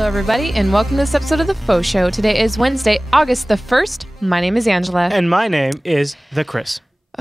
Hello, everybody, and welcome to this episode of The Faux Show. Today is Wednesday, August the 1st. My name is Angela. And my name is the Chris.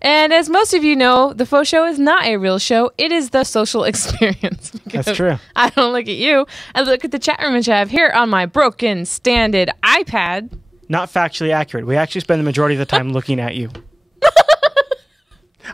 And as most of you know, The Faux Show is not a real show, it is the social experience. That's true. I don't look at you, I look at the chat room which I have here on my broken, standard iPad. Not factually accurate. We actually spend the majority of the time looking at you.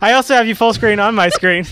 I also have you full screen on my screen.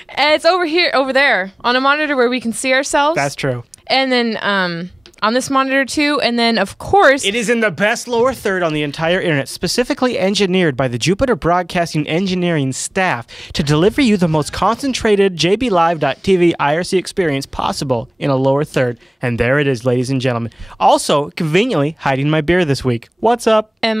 And it's over here, over there, on a monitor where we can see ourselves. That's true. And then um, on this monitor too. And then, of course, It is in the best lower third on the entire internet, specifically engineered by the Jupiter Broadcasting engineering staff to deliver you the most concentrated JBLive.tv IRC experience possible in a lower third. And there it is, ladies and gentlemen. Also, conveniently hiding my beer this week. What's up? and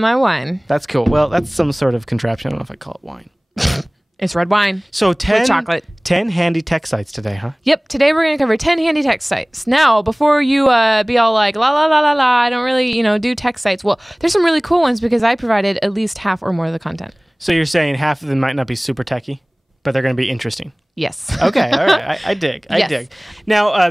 my wine. That's cool. Well, that's some sort of contraption. I don't know if I call it wine. It's red wine. So 10, chocolate. 10 handy tech sites today, huh? Yep, today we're going to cover 10 handy tech sites. Now, before you uh, be all like, la la la la la, I don't really, you know, do tech sites. Well, there's some really cool ones because I provided at least half or more of the content. So you're saying half of them might not be super techy, but they're going to be interesting. Yes. Okay, all right. I, I dig. I Yes. dig. Now, uh,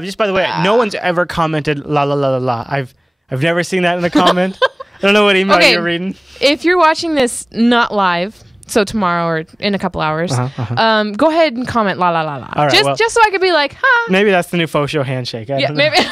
just by the way, no one's ever commented la la la la la. I've I've never seen that in a comment. I don't know what email Okay. you're reading. if you're watching this not live, so tomorrow or in a couple hours, Um, go ahead and comment la la la la. Uh-huh, right, just, well- just so I could be like, huh. Maybe that's the new faux show handshake. I Yeah, maybe.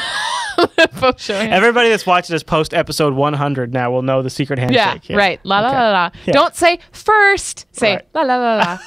Faux show. Everybody that's watching this post episode 100 now will know the secret Yeah, handshake. here. right. La la Okay. la la. Yeah. Don't say first. Say Right. la la la la.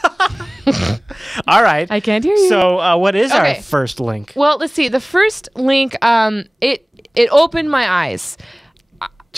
All right. I can't hear you. So, uh, what is Okay. our first link? Well, let's see. The first link, um, it it opened my eyes.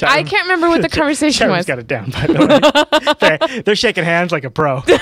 I can't remember what the conversation Sharon's was. got it down, by the way. they're, they're shaking hands like a pro.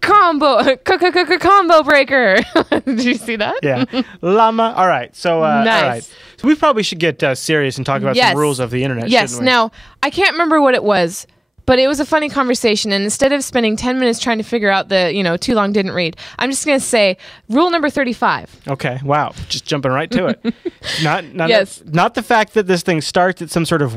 Combo, combo breaker. Did you see that? Yeah. Llama. All right. So, uh, Nice. all right. So, we probably should get uh, serious and talk about Yes. some rules of the internet. Yes. Now I can't remember what it was, but it was a funny conversation. And instead of spending ten minutes trying to figure out the you know too long didn't read, I'm just gonna say rule number thirty-five. Okay. Wow. Just jumping right to it. not not Yes. not the fact that this thing starts at some sort of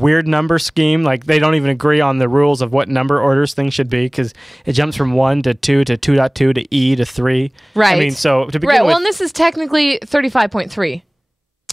weird number scheme. Like they don't even agree on the rules of what number orders things should be because it jumps from one to two to two point two to e to three. right I mean, so to begin Right. with. Well, and this is technically thirty-five point three.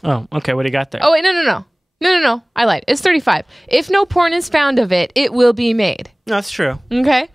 oh, okay. What do you got there? Oh wait, no, no, no, no, no, no. I lied. It's thirty-five. If no porn is found of it, it will be made. that's true. Okay.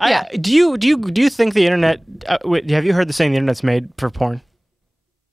I- Yeah. do you do you do you think the internet? Uh, wait, have you heard the saying the internet's made for porn?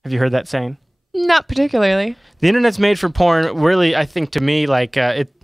Have you heard that saying? Not particularly. The internet's made for porn. Really, I think to me, like uh, it.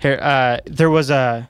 Here, uh, there was a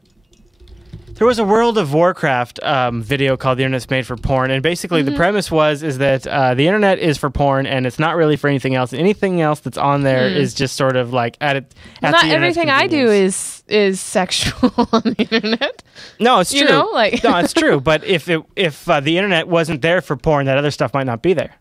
there was a World of Warcraft um, video called "The Internet's Made for Porn," and basically Mm-hmm. the premise was is that uh, the internet is for porn, and it's not really for anything else. Anything else that's on there is just sort of like at it. Hmm. Not everything I do is is sexual on the internet. no, it's you true. know, like- no, it's true. But if it if uh, the internet wasn't there for porn, that other stuff might not be there.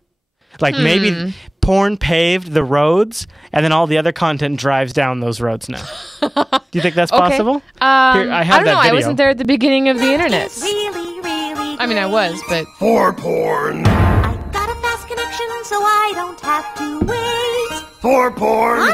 Like Hmm. maybe porn paved the roads, and then all the other content drives down those roads now. do you think that's Okay. possible? Um, Here, I have don't that know. I wasn't there at the beginning of the internet. Really, really I mean, I was, but For porn. I got a fast connection, so I don't have to wait. For porn.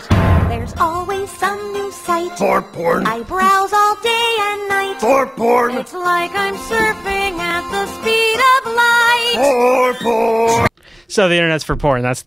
There's always some new site. For porn. I browse all day and night. For porn. It's like I'm surfing at the speed of light. For porn. So the internet's for porn. That's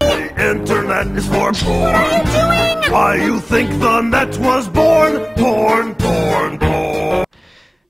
The internet is for What are you porn. doing? Why you think the net was born? Porn, porn, porn.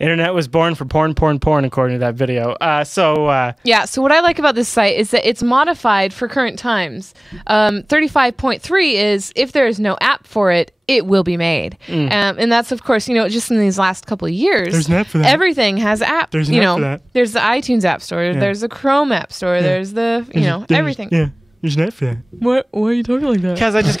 Internet was born for porn, porn, porn, according to that video. Uh, so uh, yeah. So what I like about this site is that it's modified for current times. Um, Thirty-five point three is if there is no app for it, it will be made, um, and that's of course you know just in these last couple of years. Mm. There's an app for that. Everything has app. There's an you app know, for that. there's the iTunes App Store. There's the Chrome App Store. There's the you know everything. Yeah, there's an app for that. What? Why are you talking like that? Because I just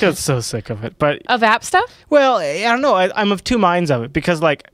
got so sick of it. But Of app stuff? well, I I don't know. I, I'm of two minds of it because like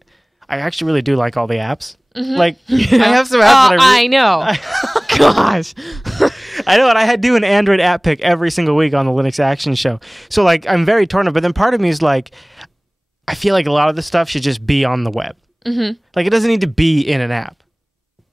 I actually really do like all the apps. Like I have some apps Uh, that I, I re- know. Gosh. I know, and I had do an Android app pick every single week on the Linux Action Show. So like, I'm very torn. But then part of me is like, I feel like a lot of this stuff should just be on the web. Mm-hmm. Like, it doesn't need to be in an app.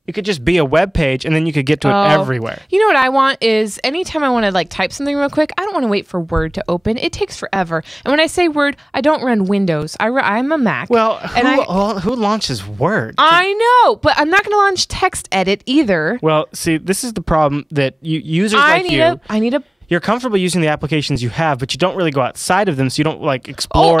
It could just be a web page, and then you could get to it Oh. everywhere. You know what I want is anytime I want to like type something real quick, I don't want to wait for Word to open. It takes forever. And when I say Word, I don't run Windows. I I'm a Mac. Well, who, I, well, who launches Word? I know, but I'm not going to launch Text Edit either. well, see, this is the problem that you, users I like need you, a I need a you're comfortable using the applications you have, but you don't really go outside of them, so you don't like Oh, explore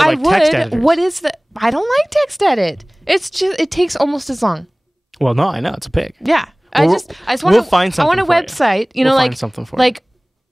I like text would. editors. What is the I don't like Text Edit. It's just it takes almost as long. Well, no, I know it's a pig. Yeah. I Well, just I just want we'll find I want a something for you. website, you know We'll like find something for you. like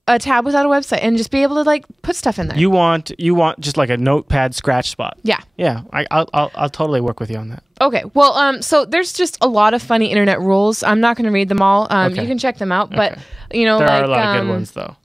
a tab without a website and just be able to like put stuff in there. You want you want just like a notepad scratch spot. yeah. Yeah, I, I'll, I'll I'll totally work with you on that. Okay. Well, um, so there's just a lot of funny internet rules. I'm not going to read them all. Um, Okay. you can check them out, but you know, There like are a lot of um, good ones though.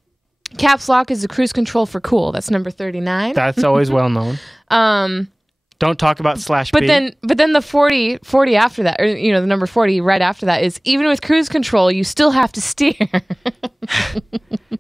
caps lock is the cruise control for cool. That's number 39. That's always well known. um, Don't talk about slash but B. then, but then the 40, 40 after that, or you know, the number 40 right after that is even with cruise control, you still have to steer.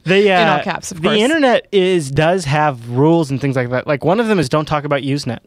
the uh, all caps, of the course. internet is does have rules and things like that. Like one of them is don't talk about Usenet.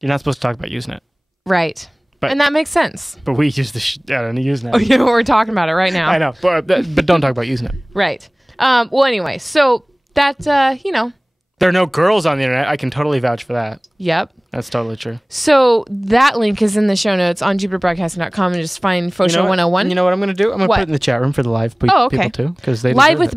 You're not supposed to talk about Usenet, right. But- and that makes sense. but we use the sh- out of Usenet. Oh, you know, we're talking about it right now. I know, but but don't talk about Usenet. Right. Um, well, anyway, so that, uh, you know, There are no girls on the internet. I can totally vouch for that. yep. That's totally true. So that link is in the show notes on jupiterbroadcasting.com and just find You Faux Show know, what, 101. you know what I'm going to do? I'm going to put it in the chat room for the live pe- Oh, okay. people too, because they Live with it.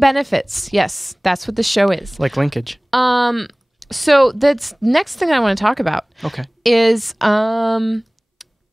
benefits. Yes, that's what the show is. like linkage. Um, so that's next thing I want to talk about Okay. is um,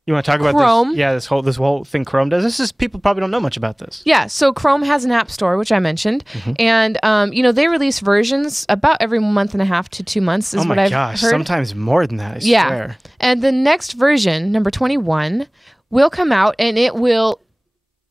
You want to talk about Chrome. this? Yeah, this whole this whole thing Chrome does. This is people probably don't know much about this. yeah. So Chrome has an app store, which I mentioned, Mm-hmm. and um, you know they release versions about every month and a half to two months. Is oh what my I've gosh, heard. sometimes more than that. I yeah, swear. and the next version, number twenty-one, will come out, and it will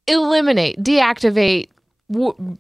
eliminate, deactivate. W-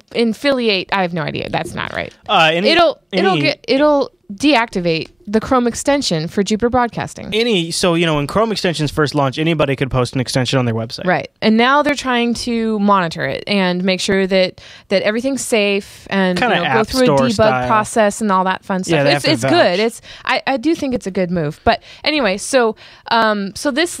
infiliate i have no idea that's not right Uh, any, it'll it'll get it'll deactivate the Chrome extension for Jupiter Broadcasting. any. So you know, when Chrome extensions first launched, anybody could post an extension on their website. Right. And now they're trying to monitor it and make sure that that everything's safe and you know, go through a debug style. process and all that fun stuff. Yeah, it's it's vouch. good. It's I, I do think it's a good move. But anyway, so um so this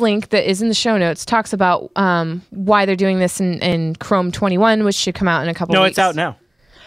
link that is in the show notes talks about um why they're doing this in, in Chrome 21, which should come out in a couple No, weeks. it's out now.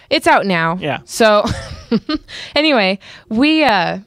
It's out now. Yeah. So anyway, we uh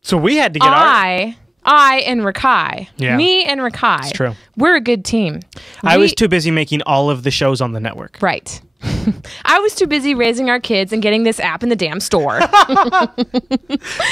So we had to get our. I, I and Rikai, Yeah. me and Rikai, It's true. we're a good team. I We- was too busy making all of the shows on the network. right. I was too busy raising our kids and getting this app in the damn store.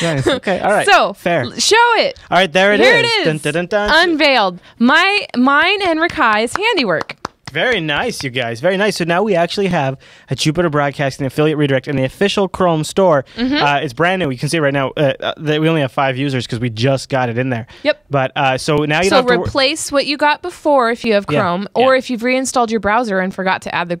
Nice. Okay. All right. so fair. Show it. All right. There it Here is. it is. Dun, dun, dun. Unveiled. My mine and Rikai's handiwork. Very nice, you guys. Very nice. So now we actually have a Jupiter Broadcasting affiliate redirect in the official Chrome store. Mm-hmm. Uh, it's brand new. You can see right now uh, uh, that we only have five users because we just got it in there. Yep. But uh, so now you So don't have to. wor- replace what you got before if you have Chrome, yeah. or if you've reinstalled your browser and forgot to add the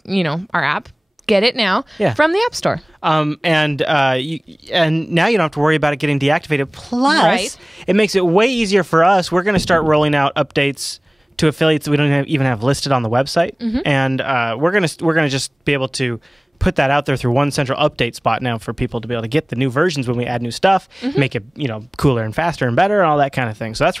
you know our app. Get it now Yeah. from the App Store. Um, and uh, you, and now you don't have to worry about it getting deactivated. Plus, Right. it makes it way easier for us. We're going to start rolling out updates to affiliates that we don't have, even have listed on the website, Mm-hmm. and uh, we're gonna we're gonna just be able to put that out there through one central update spot now for people to be able to get the new versions when we add new stuff, Mm-hmm. make it you know cooler and faster and better and all that kind of thing. So that's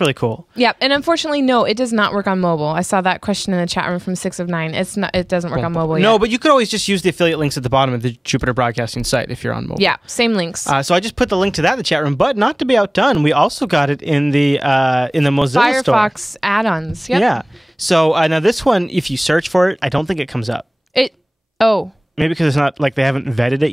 really cool. Yep, and unfortunately, no, it does not work on mobile. I saw that question in the chat room from Six of Nine. It's not. It doesn't work on mobile. no, yet. but you could always just use the affiliate links at the bottom of the Jupiter Broadcasting site if you're on mobile. yeah, same links. Uh, so I just put the link to that in the chat room, but not to be outdone, we also got it in the uh, in the Mozilla store. Firefox add-ons. Yep. Yeah. So uh, now this one, if you search for it, I don't think it comes up. It. Oh, Maybe because it's not like they haven't vetted it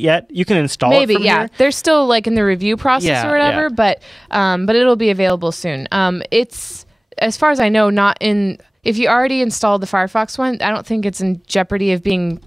yet. You can install maybe. it from Yeah, here. they're still like in the review process Yeah, or whatever, yeah. but um, but it'll be available soon. Um, it's as far as I know, not in. If you already installed the Firefox one, I don't think it's in jeopardy of being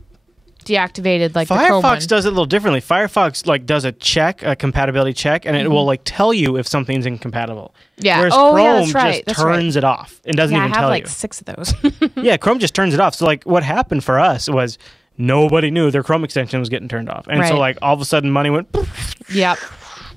deactivated like the Chrome. Firefox does it a little differently. Firefox like does a check, a compatibility check, and it will like tell you if something's incompatible. Mm-hmm. Yeah. Whereas Oh, Chrome yeah, right. just That's right. turns it off and doesn't yeah, I even have tell like you. six of those. yeah, Chrome just turns it off. So like what happened for us was nobody knew their Chrome extension was getting turned off, and so like all of a sudden money went. yep.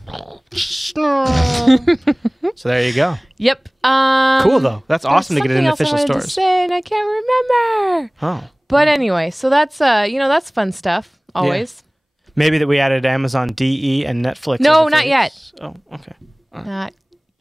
so there you go. Yep. Um, Cool though. That's awesome to get it in something else I official wanted to stores. say, and I can't remember. Oh. But anyway, so that's uh, you know, that's fun stuff. Always. Maybe that we added Amazon DE and Netflix. No, not yet. Oh, okay. Not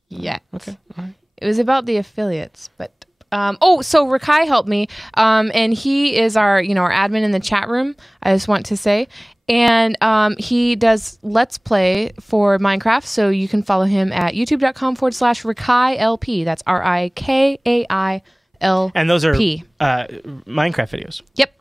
yet. Okay. All right. It was about the affiliates, but Um, oh, so Rikai helped me, um, and he is our, you know, our admin in the chat room. I just want to say, and um, he does Let's Play for Minecraft, so you can follow him at youtube.com forward slash Rikai LP. That's R I K A I L. And those are P. uh, Minecraft videos. Yep.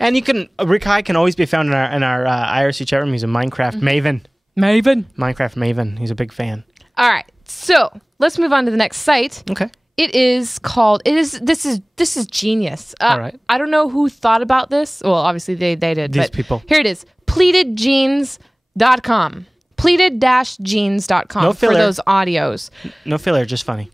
And you can Rikai can always be found in our in our uh, IRC chat room. He's a Minecraft Mm-hmm. maven. Maven. Minecraft maven. He's a big fan. All right, so let's move on to the next site. Okay. It is called. It is. This is. This is genius. Uh, All right. I don't know who thought about this. Well, obviously they they did. These people. Here it is. Pleatedjeans.com. Pleated-jeans.com No for those audios. No filler, just funny.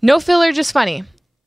No filler, just funny.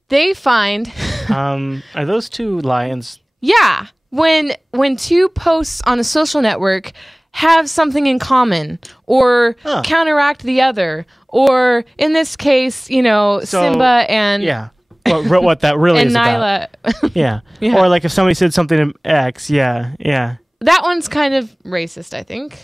They find, um, are those two lions? yeah, when when two posts on a social network have something in common or Huh. counteract the other, or in this case, you know, So, Simba and Yeah. What, what that really and is about. Nyla. Yeah. Yeah. Or like if somebody said something in X. Yeah. Yeah. that one's kind of racist, I think.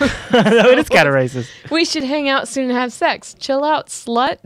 it is kind of racist. We should hang out soon and have sex. Chill out, slut.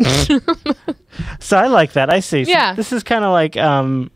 So I like that. I see. So Yeah. this is kind of like um,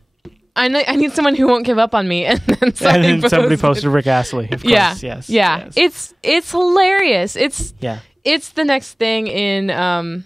I ne- I need someone who won't give up on me. And then somebody, and then somebody posted- posted Rick Astley. Of course. Yeah, Yes. yeah. yes. It's it's hilarious. It's yeah. it's the next thing in um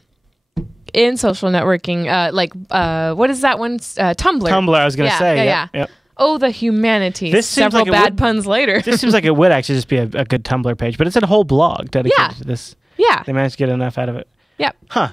in social networking. Uh, like uh, what is that one? Uh, Tumblr. Tumblr. I was gonna Yeah, say. yeah, yep, yeah. yep. Oh, the humanity. This seems Several like bad would- puns later. This seems like it would actually just be a, a good Tumblr page, but it's a whole blog dedicated Yeah. to this. yeah. They managed to get enough out of it. Yep. Huh.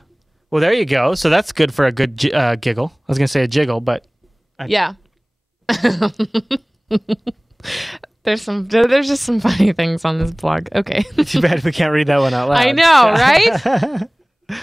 Well, there you go. So that's good for a good uh, giggle. I was gonna say a jiggle, but Yeah. there's some there's just some funny things on this blog. Okay. too bad we can't read that one out loud. I know, right?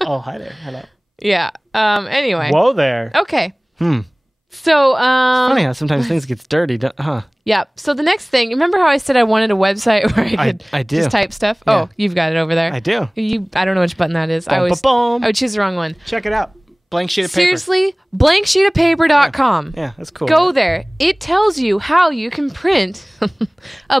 oh, hi there. Hello. yeah. Um anyway. Whoa there. Okay. Hmm. So um Funny how sometimes things get dirty, don't- huh? Yeah. So the next thing, remember how I said I wanted a website where I I- could I do. just type stuff? Yeah. Oh, you've got it over there. I do. You, I don't know which button that is. I always, bum. I would choose the wrong one. Check it out. Blank sheet of paper. Seriously, blanksheetofpaper.com. Yeah, that's cool. Go right? there. It tells you how you can print a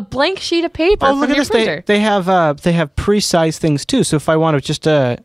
blank sheet of paper Oh, look at this. They, printer. they have uh they have pre-sized things too. So if I want to just uh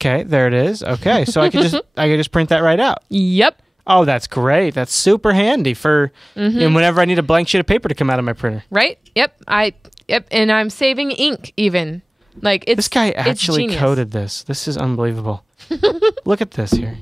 Okay, there it is. Okay. So I can just I can just print that right out. yep. Oh, that's great. That's super handy for Mm-hmm. and whenever I need a blank sheet of paper to come out of my printer. Right. Yep. I. Yep. And I'm saving ink even. Like it's This guy actually coded this. This is unbelievable. Look at this here.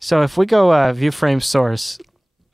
So if we go uh, view frame source,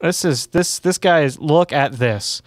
this is this this guy is look at this.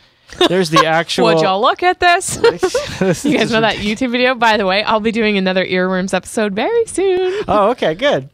There's the actual. Would y'all look at this? This you guys know that YouTube video? By the way, I'll be doing another earworms episode very soon. Oh, okay, good.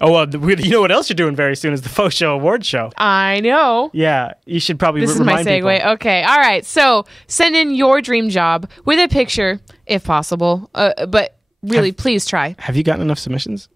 Oh well, you know what else you're doing very soon is the faux show award show. I know. Yeah, you should probably This re- is my remind segue. people. Okay. All right. So send in your dream job with a picture, if possible. Uh, but really, please try. Have you gotten enough submissions?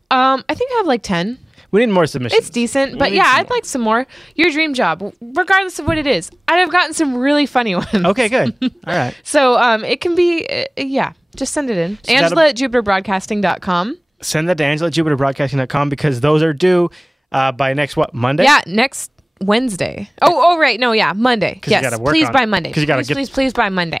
Um, I think I have like ten. We need more submissions. It's decent, but yeah, I'd like some more. Your dream job, regardless of what it is. I'd have gotten some really funny ones. Okay, good. All right. So um, it can be, uh, yeah, just send it in. So that'll- Angela at jupiterbroadcasting.com. Send that to Angela at jupiterbroadcasting.com because those are due uh, by next what Monday. Yeah, next Wednesday. Oh, oh, right. No, yeah, Monday. Yes, gotta work please on by it. Monday. 'Cause you gotta please, get- please, please by Monday.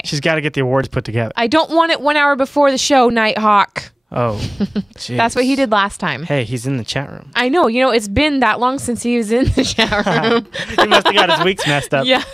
She's got to get the awards put together. I don't want it one hour before the show, Nighthawk. Oh, That's what he did last time. Hey, he's in the chat room. I know. You know, it's been that long since he was in the chat room. he must have got his weeks messed up. yeah.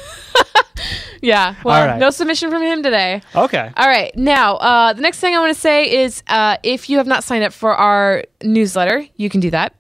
yeah. Well, right. no submission from him today. Okay. All right. Now, uh, the next thing I want to say is uh, if you have not signed up for our newsletter, you can do that.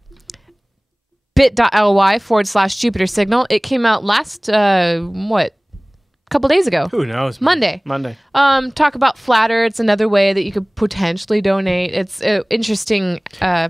bit.ly forward slash Jupiter Signal. It came out last, uh, what, couple days ago. Who knows? man? Monday. Monday. Um, talk about Flattr. It's another way that you could potentially donate. It's an interesting uh,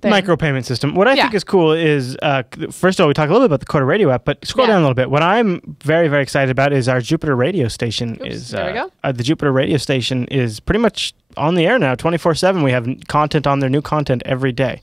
thing. Micropayment system. What I Yeah. think is cool is, uh, first of all, we talk a little bit about the Coder Radio app, but scroll Yeah. down a little bit. What I'm very, very excited about is our Jupiter radio station. Oops, is there we uh, go. Uh, the Jupiter radio station is pretty much on the air now, 24 seven. We have n- content on there, new content every day.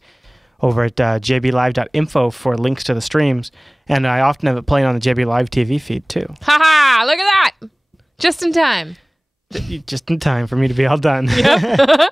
Over at uh, jblive.info for links to the streams, and I often have it playing on the JB Live TV feed too. Ha ha! Look at that! Just in time. Just in time for me to be all done.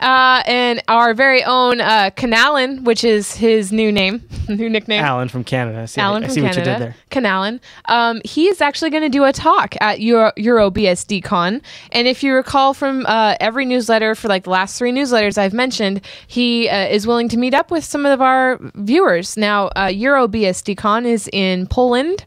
Uh, and our very own uh, Canalin, which is his new name, new nickname. Alan from Canada. See, Alan I from see what Canada, you did there. Canalin. Um, he is actually going to do a talk at Euro, Euro BSDCon. And if you recall from uh, every newsletter for like the last three newsletters I've mentioned, he uh, is willing to meet up with some of our viewers. Now, uh, Euro BSDCon is in Poland.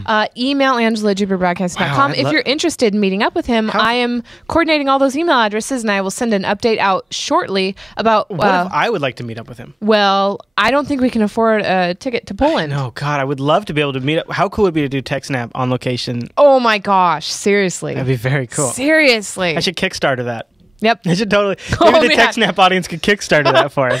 Uh, email Angela at jupiterbroadcast.com. Wow, if lo- you're interested in meeting up with him, I am coordinating all those email addresses and I will send an update out shortly about. What uh, if I would like to meet up with him? well, I don't think we can afford a ticket to Poland. No, God, I would love to be able to meet up. How cool would it be to do TechSnap on location? Oh my gosh, seriously. That'd be very cool. Seriously. I should Kickstarter that. yep. I should totally. Oh, the. TechSnap audience could Kickstarter that for us.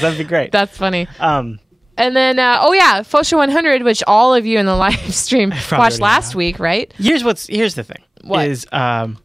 That'd be great. That's funny. Um, And then, uh, oh yeah, Faux Show 100, which all of you in the live stream watched last week, right? here's what's here's the thing. What? is um,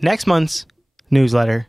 next month's newsletter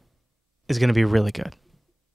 is going to be really good.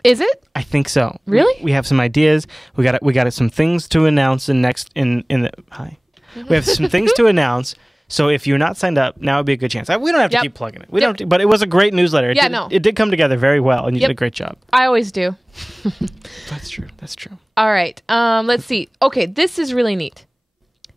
Is it? I think so. We- Really? We, have some ideas. We got we got some things to announce in next in in the hi. We have some things to announce. So if you're not signed up, now would be a good chance. I, we don't have to Yep. keep plugging it. We Yep. don't. To- but it was a great newsletter. It Yeah, did, no. It did come together very well, and you Yep. did a great job. I always do. That's true. That's true. All right. Um, let's see. Okay, this is really neat.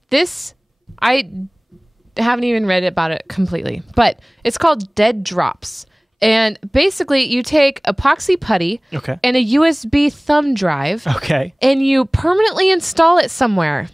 This, I haven't even read about it completely, but it's called Dead Drops. And basically, you take epoxy putty Okay. and a USB thumb drive. Okay. and you permanently install it somewhere.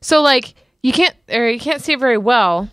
So like you can't or you can't see it very well.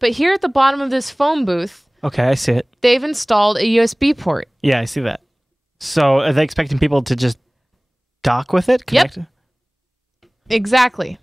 But here at the bottom of this phone booth, Okay. I see it. they've installed a USB port. Yeah, I see that. So are they expecting people to just dock with it? Yep. Exactly.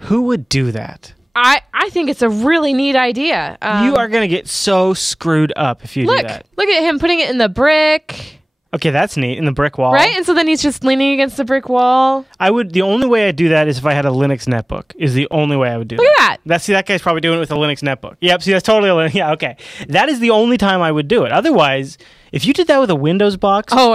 Who would do that? I I think it's a really neat idea. Um, you are going to get so screwed up if you look do that. look at him putting it in the brick, Okay, that's neat. In the brick wall. right? And so then he's just leaning against the brick wall. I would. The only way I'd do that is if I had a Linux netbook. Is the only way I would do Look that. at that. That's see that guy's probably doing it with a Linux netbook. Yep. See that's totally a Linux. Yeah. Okay. That is the only time I would do it. Otherwise, if you did that with a Windows box, Oh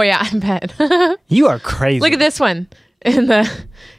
yeah, I bet. you are crazy. look at this one. In the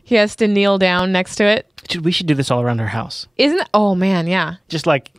he has to kneel down next to it. Should- We should do this all around our house. Isn't oh man, yeah. Just like,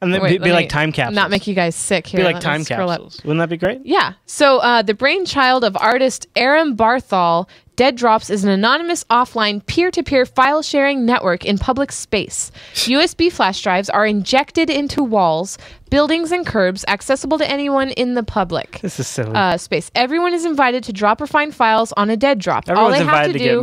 and then Wait, be, be me like time capsules. Not make you guys sick here. Be like Let time scroll up. capsules. Wouldn't that be great? Yeah. So uh, the brainchild of artist Aram Bartholl, Dead Drops is an anonymous offline peer-to-peer file sharing network in public space. USB flash drives are injected into walls, buildings, and curbs, accessible to anyone in the public. This is silly. Uh, space. Everyone is invited to drop or find files on a dead drop. All Everyone's they have invited to to get do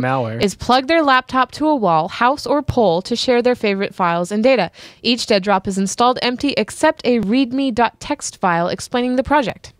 malware. is plug their laptop to a wall, house, or pole to share their favorite files and data. Each dead drop is installed empty except a readme.txt file explaining the project.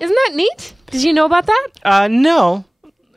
Isn't that neat? Did you know about that? uh, no,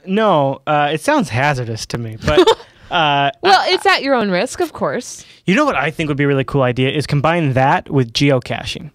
no. Uh, it sounds hazardous to me, but. Uh, Well, it's at your own risk, of course. you know what I think would be a really cool idea is combine that with geocaching.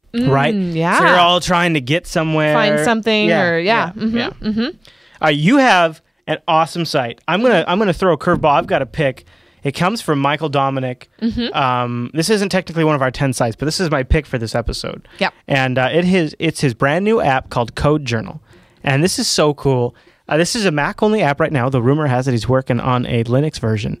right? Mm, yeah. So you're all trying to get somewhere, Find something or yeah. yeah, mhm, yeah. mhm. Uh, you have an awesome site. I'm gonna I'm gonna throw a curveball. I've got a pick. It comes from Michael Dominick. Mm-hmm. Um, this isn't technically one of our ten sites, but this is my pick for this episode. Yep. And uh, it his it's his brand new app called Code Journal, and this is so cool. Uh, this is a Mac only app right now. The rumor has it he's working on a Linux version.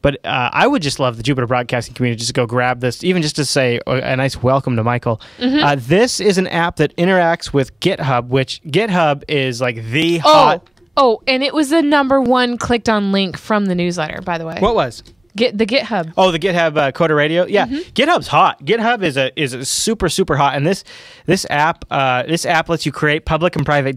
But uh, I would just love the Jupiter Broadcasting community just to go grab this, even just to say a, a nice welcome to Michael. Mm-hmm. Uh, this is an app that interacts with GitHub, which GitHub is like the Oh, hot. oh, and it was the number one clicked on link from the newsletter, by the way. What was? Get the GitHub. Oh, the GitHub uh, Coder Radio. Yeah, Mm-hmm. GitHub's hot. GitHub is a is a super super hot, and this this app uh, this app lets you create public and private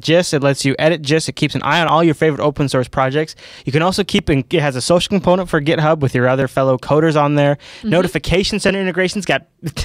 gists. It lets you edit gists. It keeps an eye on all your favorite open source projects. You can also keep in, it has a social component for GitHub with your other fellow coders on there. Mm-hmm. Notification center integrations got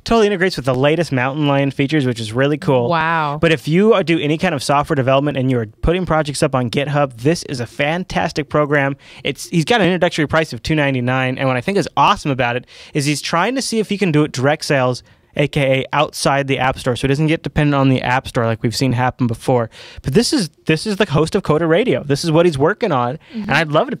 totally integrates with the latest Mountain Lion features, which is really cool. Wow. But if you do any kind of software development and you're putting projects up on GitHub, this is a fantastic program. It's he's got an introductory price of two ninety nine, and what I think is awesome about it is he's trying to see if he can do it direct sales aka outside the App Store, so it doesn't get dependent on the App Store like we've seen happen before. But this is this is the host of Coder Radio. This is what he's working on, mm-hmm. and I'd love it if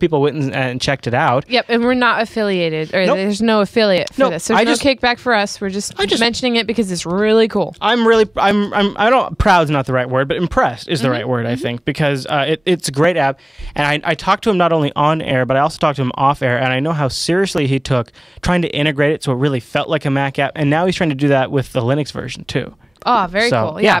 people went and, and checked it out. Yep, and we're not affiliated, or Nope. there's no affiliate for Nope, this. There's I no just- kickback for us. We're just, just- mentioning it because it's really cool. I'm really, I'm, I'm, I don't, proud's not the right word, but impressed is the mm-hmm. right word, I mm-hmm. think, because uh, it, it's a great app. And I, I talked to him not only on air, but I also talked to him off air, and I know how seriously he took trying to integrate it so it really felt like a Mac app. And now he's trying to do that with the Linux version too. Oh, very So, cool. Yeah, yeah.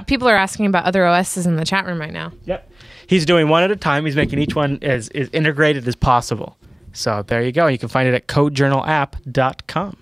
people are asking about other OSs in the chat room right now. Yep. He's doing one at a time. He's making each one as, as integrated as possible. So there you go. You can find it at codejournalapp.com.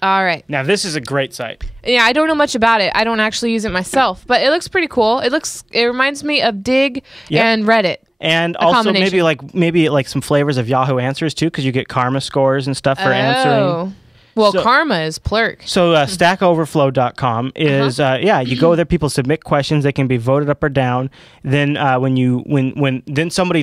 All right. Now, this is a great site. Yeah, I don't know much about it. I don't actually use it myself, but it looks pretty cool. It looks it reminds me of Digg Yep. and Reddit. And also maybe like maybe like some flavors of Yahoo Answers too, because you get karma scores and stuff for answering. Oh. Well, So- Karma is Plurk. So uh, stackoverflow.com is uh, yeah, you go there. People submit questions. They can be voted up or down. Then uh, when you when when then somebody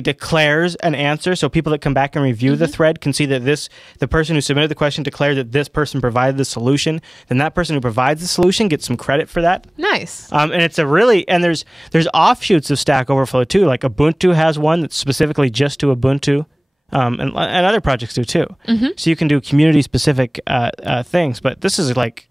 declares an answer, so people that come back and review the thread can see that this the person who submitted the question declared that this person provided the solution. Then that person who provides the solution gets some credit for that. Nice. Um, and it's a really and there's there's offshoots of Stack Overflow too. Like Ubuntu has one that's specifically just to Ubuntu, um, and and other projects do too. Mm-hmm. So you can do community specific uh, uh, things. But this is like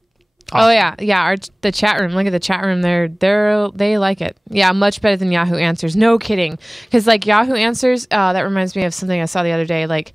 Oh yeah, yeah. Our the chat room. Look at the chat room. They're they're they like it. Yeah, much better than Yahoo Answers. No kidding. Because like Yahoo Answers, uh, that reminds me of something I saw the other day. Like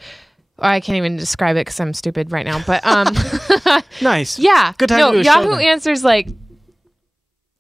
I can't even describe it because I'm stupid right now. But um, nice. yeah. Good time no, to do show Yahoo. Answers like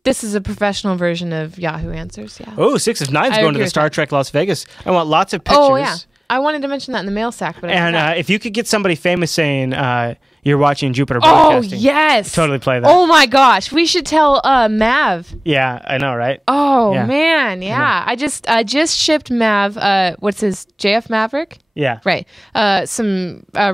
this is a professional version of Yahoo Answers. Yeah. Oh, six of nine's I going to the Star that. Trek Las Vegas. I want lots of pictures. Oh yeah. I wanted to mention that in the mail sack, but I And uh, if you could get somebody famous saying uh, you're watching Jupiter Broadcasting, oh yes, totally play that. Oh my gosh, we should tell uh, Mav. Yeah, I know, right? Oh Yeah. man, yeah. I just I just shipped Mav. Uh, what's his JF Maverick? Yeah, Right. Uh, some uh,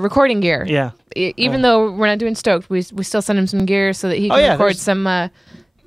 recording gear. yeah. E- even though we're not doing Stoked, we we still send him some gear so that he Oh, can yeah, record some uh,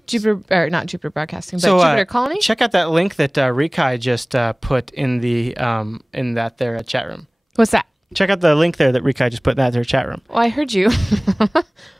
Jupiter or not Jupiter Broadcasting, but So uh, Jupiter Colony. check out that link that uh, Rikai just uh, put in the um, in that there uh, chat room. What's that? Check out the link there that Rikai just put in that their chat room. Oh, I heard you.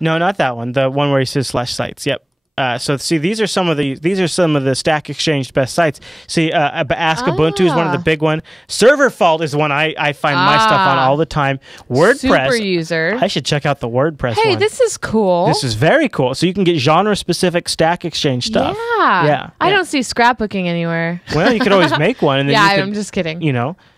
No, not that one. The one where he says slash sites. Yep. Uh, so see, these are some of the these are some of the Stack Exchange best sites. See, uh, Ask Ubuntu is one of the Ah. big one. Server Fault is one I, I find my stuff on Ah. all the time. WordPress. Super user. I should check out the WordPress hey, one. this is cool. This is very cool. So you can get genre specific Stack Exchange stuff. Yeah. Yeah, I yeah. don't see scrapbooking anywhere. Well, you could always make one, and then yeah, you I'm just kidding. you know,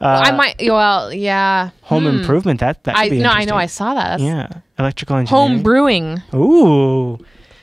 uh, I might. Well, yeah. home improvement. That that could I be no, I know. I saw that. That's yeah, electrical engineering. home brewing. Ooh.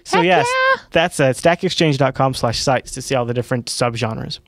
So Heck yes, yeah. that's uh, stackexchange.com slash sites to see all the different subgenres.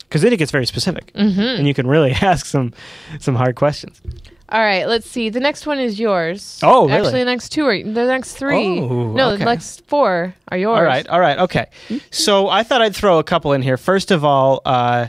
Because then it gets very specific, Mm-hmm. and you can really ask some some hard questions. All right, let's see. The next one is yours. Oh, really? Actually, the next two are the next three. Oh, no, okay. the next four are yours. All right, all right, okay. So I thought I'd throw a couple in here. First of all, uh,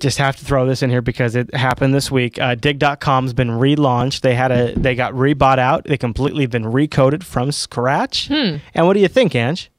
just have to throw this in here because it happened this week. Uh, Digg.com's been relaunched. They had a they got rebought out. They completely been recoded from scratch. Hmm. And what do you think, Ange?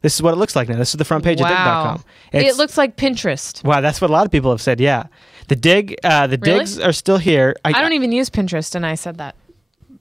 This is what it looks like now. This is the front page of Wow. Digg.com. It looks like Pinterest. Wow, that's what a lot of people have said. Yeah, the dig, uh, the Really? digs are still here. I don't even use Pinterest, and I said that.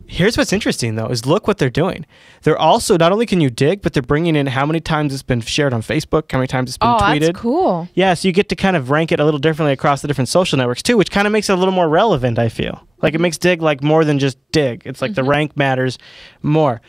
Here's what's interesting though: is look what they're doing. They're also not only can you dig, but they're bringing in how many times it's been shared on Facebook, how many times it's been Oh, tweeted. that's cool. Yeah, so you get to kind of rank it a little differently across the different social networks too, which kind of makes it a little more relevant. I feel like it makes dig like more than just dig. It's like the Mm-hmm. rank matters more.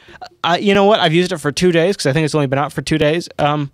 Uh, you know what? I've used it for two days because I think it's only been out for two days. Um,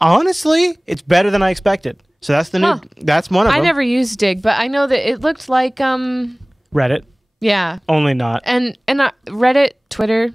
honestly, it's better than I expected. So that's the new. That's one of I them. never used Digg, but I know that it looked like um Reddit yeah, only not. and and uh, Reddit, Twitter,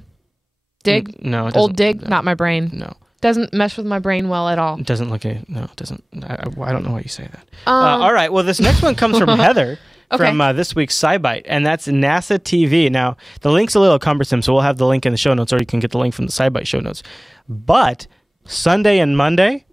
Digg, Mm, No, it old Digg, no. not my brain. No, Doesn't mesh with my brain well at all. it doesn't look. A, no, it doesn't. I, I- don't know why you say that. Um, uh, all right. Well, this next one comes from Heather Okay. from uh, this week's SciByte, and that's NASA TV. Now, the link's a little cumbersome, so we'll have the link in the show notes, or you can get the link from the SciByte show notes. But Sunday and Monday,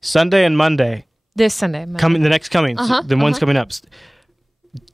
Sunday and Monday, This Sunday. Monday. coming the next coming, Uh-huh, the ones uh-huh. coming up.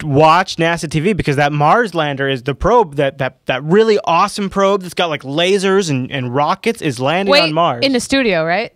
Watch NASA TV because that Mars lander is the probe that that that really awesome probe that's got like lasers and, and rockets is landing Wait, on Mars. in the studio, right?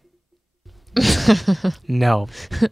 No.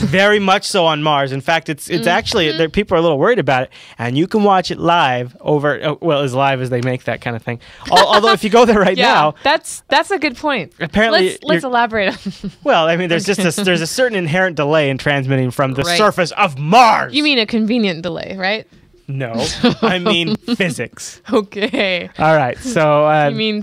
very much so on Mars. In fact, it's it's Mm-hmm. actually there, people are a little worried about it, and you can watch it live over uh, well as live as they make that kind of thing. Although if you go there right yeah, now, that's that's a good point. Apparently let's let's elaborate. well, I mean, there's just a, there's a certain inherent delay in transmitting from the Right. surface of Mars. You mean a convenient delay, right? No? I mean physics. Okay. All right, so uh, You mean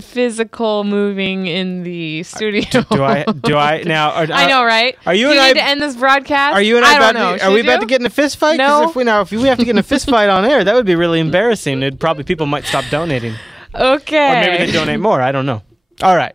physical moving in the studio? do I do I now? Are, I know, right? are you Do and need I- to end this broadcast? Are you and I, I about know. to? Are we Should about to get in a fist fight? No. If we now, if we have to get in a fist fight on air, that would be really embarrassing. It probably people might stop donating, Okay. or maybe they donate more. I don't know. All right.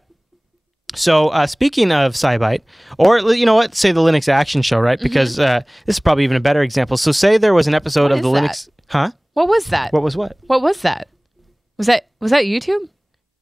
So uh, speaking of SciByte, or you know what, say the Linux Action Show, right? Because uh, this is probably even a better example. So say there was an episode Mm-hmm. What of the is Linux, huh? What was that? What was what? What was that? Was that was that YouTube?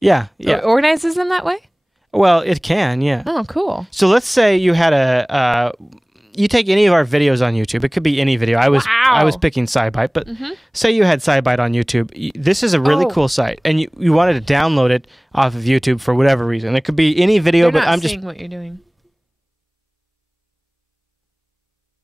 Yeah, yeah. Or organizes them that way? Well, it can, yeah. Oh, cool. So let's say you had a. Uh, you take any of our videos on YouTube. It could be any video. I was I was Wow. picking SciByte, but say you had SciByte on YouTube. This is a really Oh. cool site, and you, you wanted to download it off of YouTube for whatever reason. It could be any video, They're but I'm just seeing what you're doing.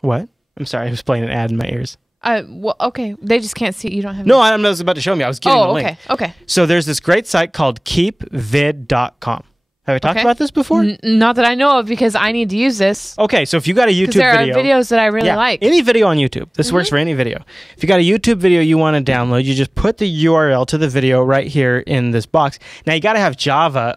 what? I'm sorry, I was playing an ad in my ears. Uh, well, okay. They just can't see. You don't have. No, I was about to show me. I was getting the Oh, link. okay. Okay. So there's this great site called KeepVid.com. Have I talked Okay. about this before? N- not that I know of, because I need to use this. Okay, so if you got a YouTube there video, are videos that I really yeah, like. Mm-hmm. Any video on YouTube. This works for any video. If you got a YouTube video you want to download, you just put the URL to the video right here in this box. Now you got to have Java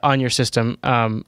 on your system. Um,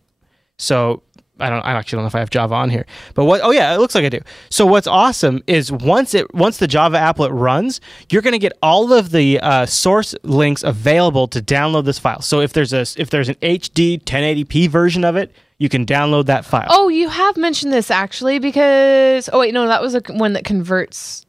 so I don't. I actually don't know if I have Java on here. But what? Oh yeah, it looks like I do. So what's awesome is once it once the Java applet runs, you're going to get all of the uh, source links available to download this file. So if there's a if there's an HD 1080p version of it, you can download that file. Oh, you have mentioned this actually because oh wait no that was a one that converts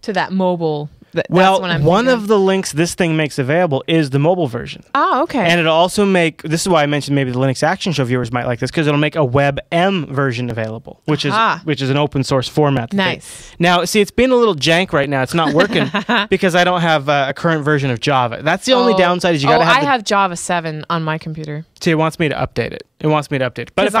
to that mobile. Well, one thinking of the links this thing makes available is the mobile version. Oh, okay. And it'll also make this is why I mentioned maybe the Linux Action Show viewers might like this because it'll make a WebM version available, which Aha. is which is an open source format. they- Nice. Now, see, it's being a little jank right now. It's not working because I don't have uh, a current version of Java. That's the only Oh. downside is you oh, got to have. I the, have Java seven on my computer see, it wants me to update it. It wants me to update. But because if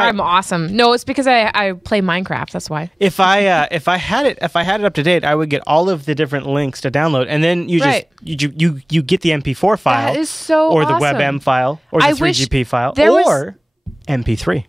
I I'm awesome. No, it's because I I play Minecraft. That's why. if I uh, if I had it if I had it up to date, I would get all of the different links to download, and then you Right. just you you you get the MP4 file. That is so or the. WebM file, or the I 3GP file, there was- or MP3.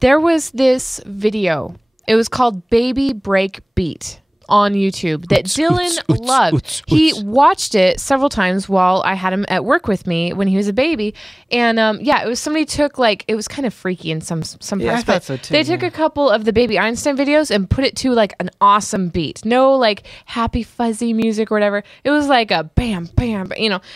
There was this video. It was called Baby Break Beat on YouTube that Dylan oots, oots, loved. oots, he oots. watched it several times while I had him at work with me when he was a baby. And um, yeah, it was somebody took like it was kind of freaky in some some Yeah, I parts. thought but so too, They took yeah. a couple of the Baby Einstein videos and put it to like an awesome beat. No like happy fuzzy music or whatever. It was like a bam bam, you know.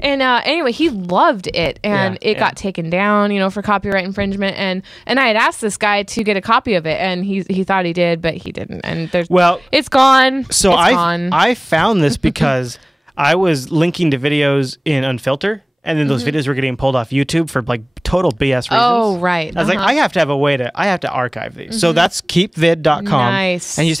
And uh, anyway, he loved it, and Yeah, it yeah. got taken down, you know, for copyright infringement. And and I had asked this guy to get a copy of it, and he he thought he did, but he didn't. And there's Well, it's gone. So It's I. I found this because I was linking to videos in Unfilter, and then those videos were getting pulled off YouTube for like total BS reasons. Mm-hmm. Oh, right. I was like, Uh-huh. Mm-hmm. I have to have a way to I have to archive these. So that's keepvid.com. Nice. And you just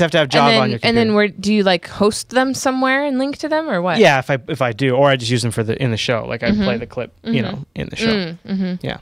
have to have Java on your computer. and then where do you like host them somewhere and link to them or what? yeah, if I if I do, or I just use them for the in the show, like I Mm-hmm. play the clip, you know, in the show. Mm, Yeah.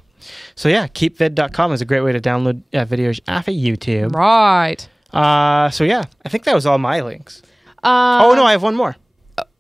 So yeah, keepvid.com is a great way to download uh, videos off of YouTube. Right. Uh, so yeah, I think that was all my links. Uh, oh no, I have one more.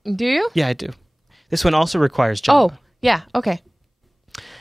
Do you? Yeah, I do. This one also requires Java. Oh, yeah. Okay.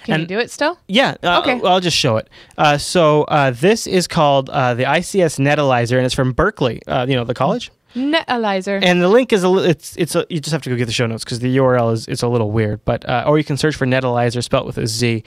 Can And- you do it still? Yeah. Uh, Okay. I'll just show it. Uh, so uh, this is called uh, the ICS Netalyzr, and it's from Berkeley. Uh, you know the college. Netalyzr. And the link is a it's it's a, you just have to go get the show notes because the URL is it's a little weird. But uh, or you can search for Netalyzr spelt with a Z.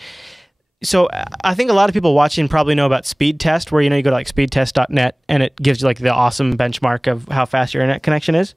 So uh, I think a lot of people watching probably know about Speed Test, where you know you go to like speedtest.net and it gives you like the awesome benchmark of how fast your internet connection is.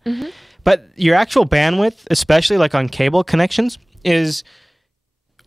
But your actual bandwidth, especially like on cable connections, is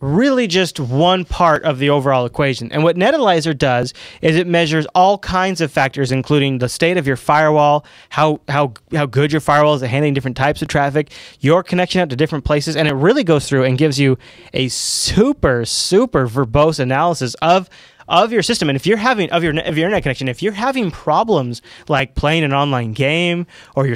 really just one part of the overall equation. And what Netalyzr does is it measures all kinds of factors, including the state of your firewall, how how how good your firewall is at handling different types of traffic, your connection out to different places, and it really goes through and gives you a super super verbose analysis of of your system and if you're having of your of your internet connection if you're having problems like playing an online game or your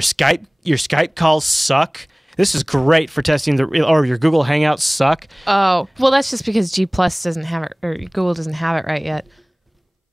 Skype your Skype calls suck this is great for testing the or your Google Hangouts suck oh, well, that's just because G Plus doesn't have it, or Google doesn't have it right yet.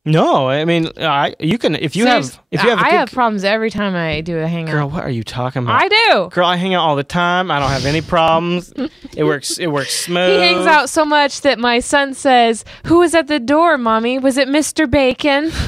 No, I mean, I you can if you have if you have a I good, have problems every time I do a hangout. girl. What are you talking about? I do. Girl, I hang out all the time. I don't have any problems. it works. It works smooth. He hangs out so much that my son says, "Who was at the door, mommy? Was it Mr. Bacon?"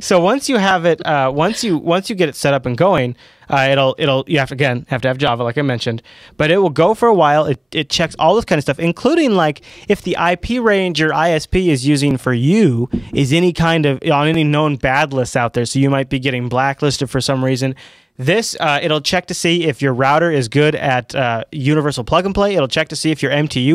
So once you have it, uh, once you once you get it set up and going, uh, it'll it'll you have to again have to have Java like I mentioned, but it will go for a while. It it checks all this kind of stuff, including like if the IP range your ISP is using for you is any kind of on any known bad lists out there. So you might be getting blacklisted for some reason. This uh, it'll check to see if your router is good at uh, universal plug and play. It'll check to see if your MTU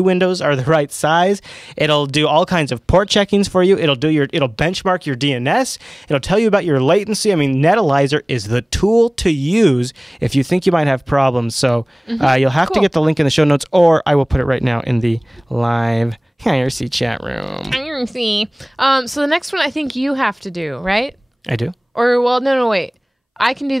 windows are the right size. It'll do all kinds of port checkings for you. It'll do your it'll benchmark your DNS. It'll tell you about your latency. I mean, Netalyzr is the tool to use if you think you might have problems. So uh, you'll have to get the link in the show notes, or I will put it right now in the live IRC chat room. See. Um. So the next one, I think you have to do right. I do. Or well, no, no, wait. I can do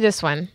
this one.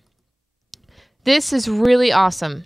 This is really awesome.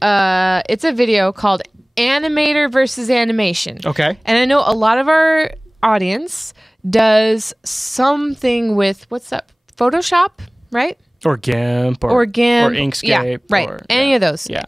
Uh, it's a video called "Animator versus Animation." Okay. And I know a lot of our audience does something with what's that? Photoshop, right? Or GIMP, or, Or GIMP, or Inkscape, yeah, right? or- Any yeah. of those. Yeah.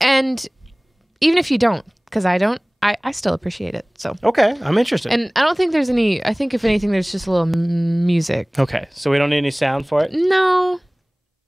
And even if you don't, because I don't, I, I still appreciate it. So, Okay, I'm interested. and I don't think there's any. I think if anything, there's just a little m- music. okay, so we don't need any sound for it. No,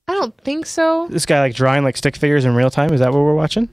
I don't think so. This guy like drawing like stick figures in real time. Is that what we're watching?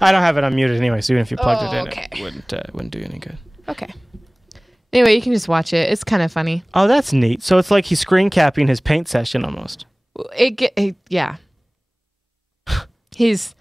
I don't have it unmuted anyway, so even if you plugged it in, Oh, Okay. it wouldn't uh, wouldn't do you any good. Okay. Anyway, you can just watch it. It's kind of funny. Oh, that's neat. So it's like he's screen capping his paint session almost. It get it, yeah. He's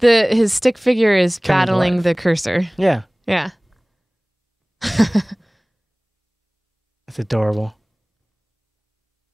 the his stick figure is Coming battling the cursor. Yeah, Yeah. that's adorable.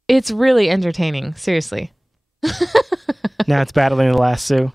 It's really entertaining. Seriously. now it's battling the last lasso.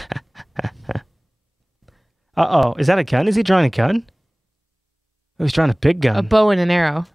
uh oh, is that a gun? Is he drawing a gun? Oh, he's drawing a big gun. A bow and an arrow.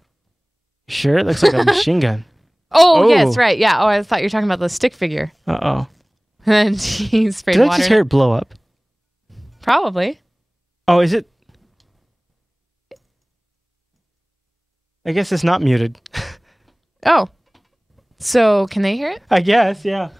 sure, it looks like a machine gun. Oh, Oh. yes, right. Yeah. Oh, I thought you were talking about the stick figure. Uh oh. And he sprayed Did I water. just in hear it. it blow up? Probably. Oh, is it? I guess it's not muted. Oh. So can they hear it? I guess, yeah.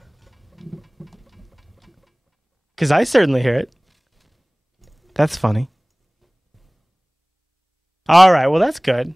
Because I certainly hear it. That's funny. All right, well, that's good.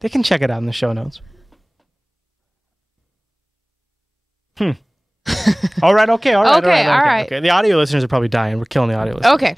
They can check it out in the show notes. Hmm. all right, okay, all right. Okay, all all right, right. Okay. The audio listeners are probably dying. We're killing the audio listeners. Okay.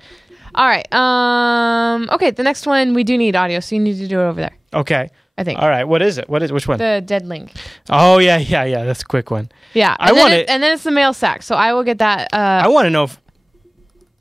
All right. Um. Okay. The next one we do need audio, so you need to do it over there. Okay. I think All right. What is it? What is which one? the dead link. oh yeah, yeah, yeah. That's a quick one. Yeah. I want it, and then it's the mail sack. So I will get that. uh I want to know if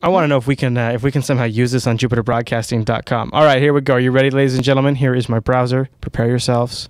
I want to know if we can uh, if we can somehow use this on JupiterBroadcasting.com. All right, here we go. Are you ready, ladies and gentlemen? Here is my browser. Prepare yourselves.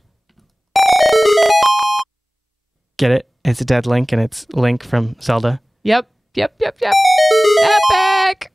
Get it? It's a dead link, and it's Link from Zelda. Yep. Yep. Yep. Yep. Epic.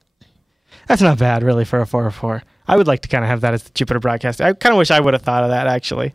That's not bad, really, for a 404. I would like to kind of have that as the Jupiter broadcast. I kind of wish I would have thought of that, actually.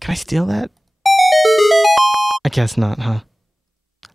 Can I steal that? I guess not, huh?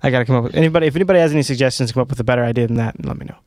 I gotta come up with anybody. If anybody has any suggestions, come up with a better idea than that, and let me know.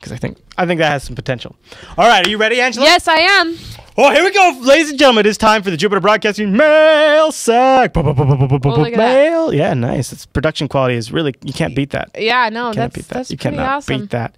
Because I think I think that has some potential. All right, are you ready, Angela? Yes, I am. Oh, here we go, ladies and gentlemen. It is time for the Jupiter Broadcasting mail sack. look. Mail. Yeah, nice. Its production quality is really you can't beat that. Yeah. No. You can't That's beat that. that's you pretty cannot awesome. beat that.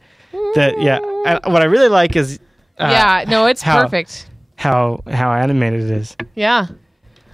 That yeah. And what I really like is uh, yeah. No, it's how- perfect. how how animated it is. Yeah.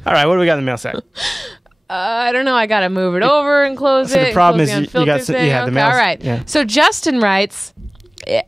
All right, what do we got in the mail sack? Uh, I don't know. I gotta move it over and close So it. the problem is you- you got unfiltered some- thing. yeah, the Okay, mail's- all right. yeah. So Justin writes,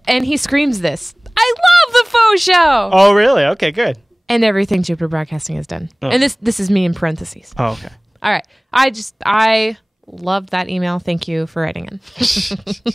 and he screams this. I love the faux show Oh, really? Okay, good. and everything Jupiter Broadcasting has done. Oh. And this this is me in parentheses. Oh, okay. All right. I just I loved that email. Thank you for writing in.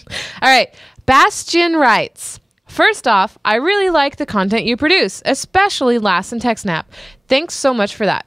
All right. Bastion writes. First off, I really like the content you produce, especially LAS and TechSnap. Thanks so much for that.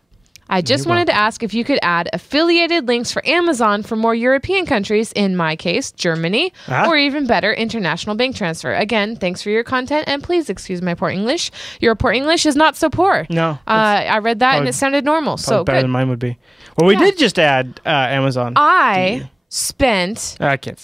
I just You're wanted to ask if you could add affiliated links for Amazon for more European countries, in my case, Germany, Ah. or even better, international bank transfer. Again, thanks for your content, and please excuse my poor English. Your poor English is not so poor. No, Uh, I read that and it sounded normal. So better good. than mine would be. Well, we Yeah. did just add uh, Amazon. I spent I can't.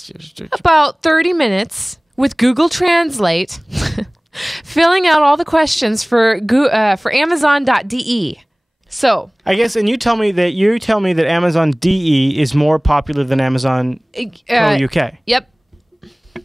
about 30 minutes with Google Translate filling out all the questions for uh, for Amazon.de. So I guess, and you tell me that you tell me that Amazon DE is more popular than Amazon uh, Pro UK. Yep.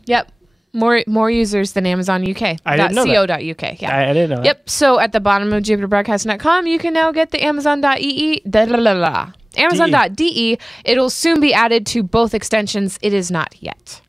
Yep. More more users than Amazon UK. I didn't know .co dot UK. Yeah. I, I didn't know. that. Yep. So at the bottom of JupiterBroadcasting.com, you can now get the Amazon.ee. Da, la, la, la. Amazon.de. It'll soon be added to both extensions. It is not yet,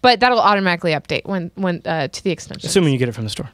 but that'll automatically update when when uh, to the extension. Assuming you get it from the store.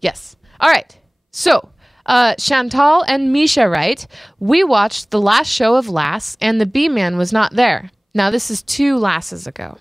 Yes. All right. So, uh, Chantal and Misha write, We watched the last show of LAS, and the B Man was not there. Now, this is two Lasses ago.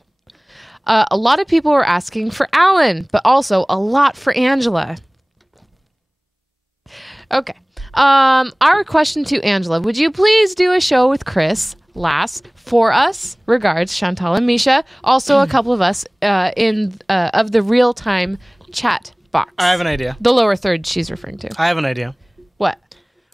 Uh, a lot of people were asking for Alan, but also a lot for Angela. Okay. Um, our question to Angela Would you please do a show with Chris, LAS, for us? Regards, Chantal and Misha. Also, a couple of us uh, in uh, of the real time chat box. I have an idea. The lower third she's referring to. I have an idea. What?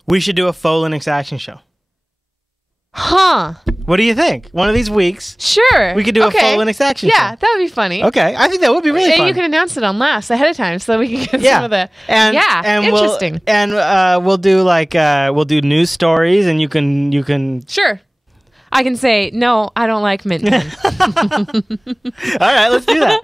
We should do a faux Linux action show. Huh. What do you think? One of these weeks, Sure. we could do a okay. full Linux action Yeah, show. that would be funny. Okay, I think that would be really and fun. you can announce it on LAS ahead of time so that we can get yeah, some of the and yeah and interesting. We'll, and uh, we'll do like uh, we'll do news stories, and you can you can. Sure. I can say no. I don't like mint. All right, let's do that.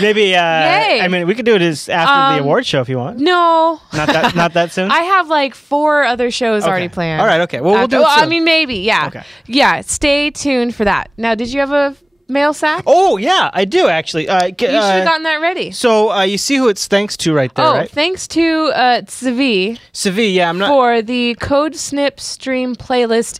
Maybe. Uh. I mean, we could do it as after the Um, award show if you want. no. Not that not that soon. I have like four other shows already planned. All right, okay. Well, we'll do it I mean, maybe. Yeah. Okay. Yeah. Stay tuned for that. Now, did you have a mail sack? oh yeah, I do actually. Uh, you should uh, have gotten that ready. so uh, you see who it's thanks to right there, oh, right? thanks to uh, Savi Savi, yeah, I'm not. for the Code Snip Stream playlist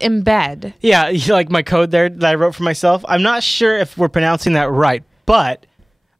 embed. Yeah, you like my code there that I wrote for myself. I'm not sure if we're pronouncing that right, but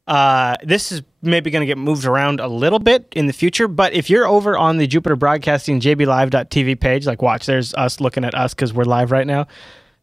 uh, this is maybe going to get moved around a little bit in the future. But if you're over on the Jupiter Broadcasting JBLive.tv page, like watch, there's us looking at us because we're live right now.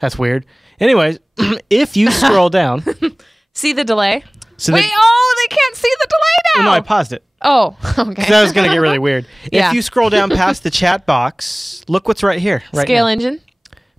That's weird. Anyways, if you scroll down, See the delay? so Wait, the- oh, they can't see the delay now. no, I paused it. oh, okay. That was going to get really weird. Yeah. If you scroll down past the chat box, look what's right here. Right Scale now. engine.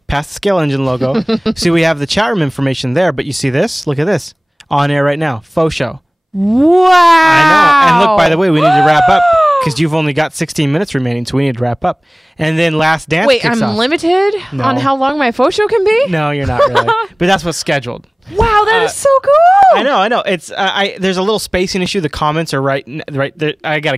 past the ScaleEngine logo. see, we have the chat room information there, but you see this? Look at this. On air right now. Faux show. Wow. I know. And look, by the way, we need to wrap up because you've only got 16 minutes remaining, so we need to wrap up. And then last dance. Wait, I'm off. limited No. on how long my photo can be? No, you're not really. but that's what's scheduled. Wow, that is Uh, so cool. I know, I know. It's uh, I. There's a little spacing issue. The comments are right, right there. I gotta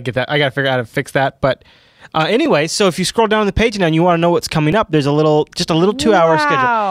get that. I gotta figure out how to fix that. But uh, anyway, so if you scroll down the page now and you want to know what's coming up, there's a little, just a little two-hour Wow.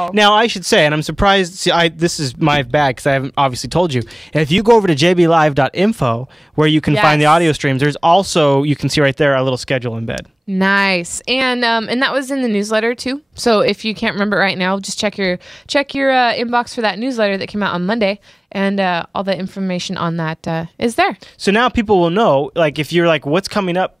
schedule. Now I should say, and I'm surprised. See, I this is my bad because I haven't obviously told you. If you go over to jblive.info where you can find the audio streams, there's also you can see right there a little schedule embed. Nice. And um and that was in the newsletter too. So if you can't remember right now, just check your check your uh, inbox for that newsletter that came out on Monday and uh, all the information on that uh, is there. So now people will know, like, if you're like, what's coming up,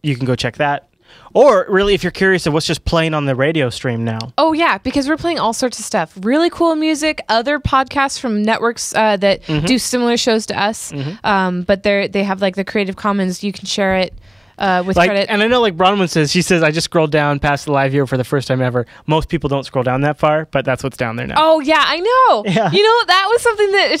you can go check that. Or really, if you're curious of what's just playing on the radio stream now. Oh yeah, because we're playing all sorts of stuff. Really cool music, other podcasts from networks uh, that Mm-hmm. do similar shows to us. Um, but they're they have like the Creative Commons. You can share it uh, with Like, credit. and I know, like Bronwyn says, she says, I just scrolled down past the live viewer for the first time ever. Most people don't scroll down that far, but that's what's down there now. Oh yeah, I know. Yeah. You know that was something that it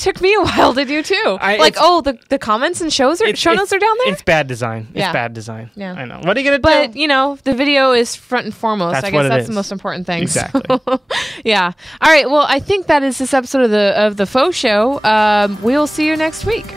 took me a while to do too. I- like, oh, the, the comments and shows are show notes are down there. It's bad design. It's Yeah. bad design. Yeah. I know. What are you gonna but do? But you know, the video is front and foremost. That's I guess that's is. the most important thing. Exactly. So, yeah. All right. Well, I think that is this episode of the of the faux show. Um, we'll see you next week.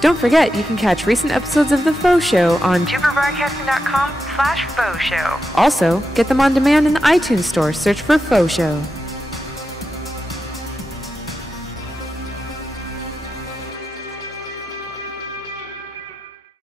Don't forget, you can catch recent episodes of The Faux Show on JupiterBroadcasting.com slash faux show. Also, get them on demand in the iTunes store. Search for Faux Show.